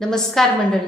नमस्कार मंडळी.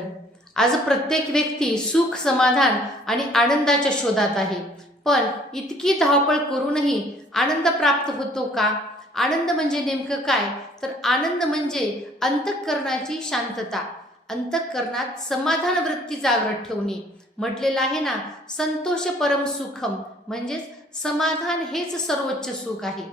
आज प्रत्येक व्यक्ती सुख समाधान आणि आनंदाच्या शोधात आहे. पण इतकी धावपळ करूनही आनंद प्राप्त होतो का? आनंद म्हणजे नेमकं काय? तर आनंद म्हणजे अंतःकरणाची शांतता. अंतःकरणात समाधान वृत्ती जागृत ठेवणे. म्हटलेलं आहे ना संतोष परम सुखम म्हणजेच समाधान हेच सर्वोच्च सुख आहे.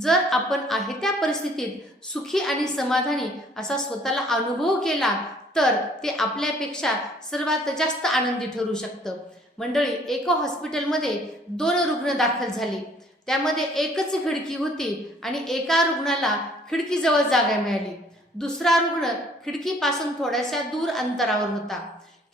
जर आपण आहे त्या परिस्थितीत सुखी आणि समाधानी असा स्वतःला अनुभव केला तर ते आपल्यापेक्षा सर्वात जास्त आनंदी ठरू शकतं. मंडळी एका हॉस्पिटलमध्ये दोन रुग्ण दाखल झाले. त्यामध्ये एकच खिडकी होती आणि एका रुग्णाला खिडकीजवळ जागा मिळाली. दुसरा रुग्ण खिडकीपासून थोड्याशा दूर अंतरावर होता.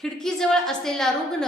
खिडकीजवळ असलेला रुग्ण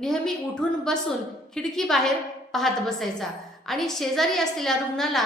नेहमी उठून बसून खिडकी बाहेर पाहत बसायचा आणि शेजारी असलेल्या रुग्णाला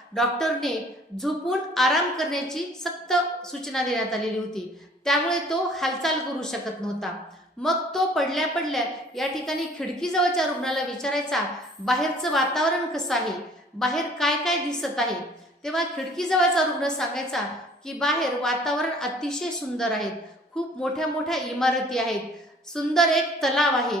डॉक्टरने झोपून आराम करण्याची सक्त सूचना देण्यात आलेली होती. त्यामुळे तो हालचाल करू शकत नव्हता. मग तो पडल्या पडल्या या ठिकाणी खिडकीजवळच्या रुग्णाला विचारायचा बाहेरचं वातावरण कसं आहे? बाहेर काय काय दिसत आहे? तेव्हा खिडकीजवळचा रुग्ण सांगायचा की बाहेर वातावरण अतिशय सुंदर आहे. खूप मोठ्या मोठ्या इमारती आहेत. सुंदर एक तलाव आहे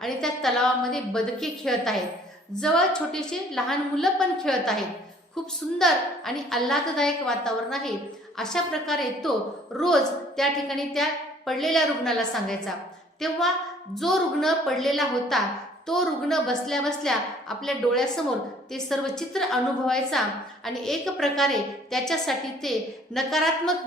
आणि त्या तलावामध्ये बदके खेळत आहेत. जवळ छोटेसे लहान मुलं पण खेळत आहेत. खूप सुंदर आणि आल्हाददायक वातावरण आहे. अशा प्रकारे तो रोज त्या ठिकाणी त्या पडलेल्या रुग्णाला सांगायचा. तेव्हा जो रुग्ण पडलेला होता तो रुग्ण बसल्या बसल्या आपल्या डोळ्यासमोर ते सर्व चित्र अनुभवायचा आणि एक प्रकारे त्याच्यासाठी ते नकारात्मक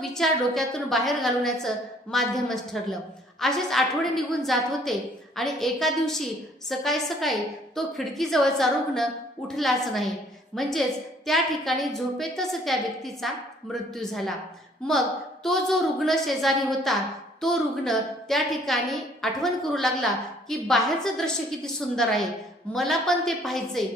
विचार डोक्यातून बाहेर घालवण्याचं माध्यमच ठरलं. असेच आठवडे निघून जात होते. आणि एका दिवशी सकाळी सकाळी तो खिडकीजवळचा रुग्ण उठलाच नाही. म्हणजेच त्या ठिकाणी झोपेतच त्या व्यक्तीचा मृत्यू झाला. मग तो जो रुग्ण शेजारी होता तो रुग्ण त्या ठिकाणी आठवण करू लागला की बाहेरचं दृश्य किती सुंदर आहे. मला पण ते पाहायचंय.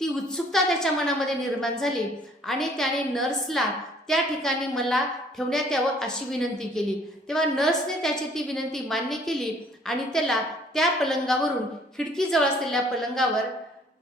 ती उत्सुकता त्याच्या मनामध्ये निर्माण झाली आणि त्याने नर्सला त्या ठिकाणी मला ठेवण्यात यावं अशी विनंती केली. तेव्हा नर्सने त्याची ती विनंती मान्य केली आणि त्याला त्या पलंगावरून खिडकीजवळ असलेल्या पलंगावर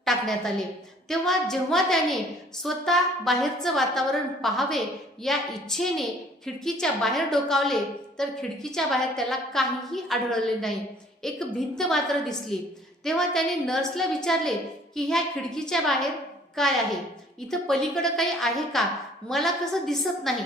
टाकण्यात आले. तेव्हा जेव्हा त्याने स्वतः बाहेरचं वातावरण पाहावे या इच्छेने खिडकीच्या बाहेर डोकावले तर खिडकीच्या बाहेर त्याला काहीही आढळले नाही. एक भिंत मात्र दिसली. तेव्हा त्याने नर्सला विचारले की ह्या खिडकीच्या बाहेर काय आहे? इथं पलीकडं काही आहे का? मला कसं दिसत नाही.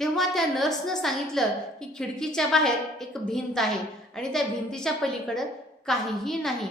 तेव्हा त्या नर्सनं सांगितलं की खिडकीच्या बाहेर एक भिंत आहे आणि त्या भिंतीच्या पलीकडं काहीही नाही.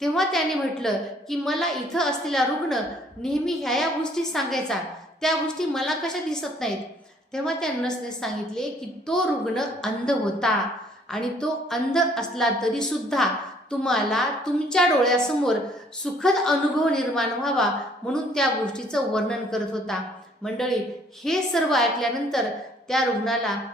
तेव्हा त्याने म्हटलं की मला इथं असलेला रुग्ण नेहमी ह्या या गोष्टी सांगायचा. त्या गोष्टी मला कशा दिसत नाहीत? तेव्हा त्या नर्सने सांगितले की तो रुग्ण अंध होता आणि तो अंध असला तरी सुद्धा तुम्हाला तुमच्या डोळ्यासमोर सुखद अनुभव निर्माण व्हावा म्हणून त्या गोष्टीचं वर्णन करत होता. मंडळी हे सर्व ऐकल्यानंतर त्या रुग्णाला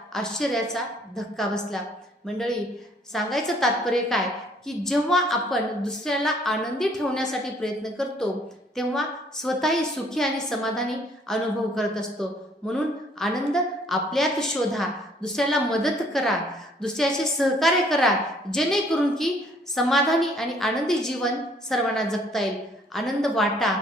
आश्चर्याचा धक्का बसला. मंडळी सांगायचं तात्पर्य काय? की जेव्हा आपण दुसऱ्याला आनंदी ठेवण्यासाठी प्रयत्न करतो तेव्हा स्वतःही सुखी आणि समाधानी अनुभव करत असतो. म्हणून आनंद आपल्यात शोधा. दुसऱ्याला मदत करा. दुसऱ्याचे सहकार्य करा. जेणेकरून की समाधानी आणि आनंदी जीवन सर्वांना जगता येईल. आनंद वाटा.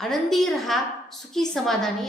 आनंदी राहा. सुखी समाधानी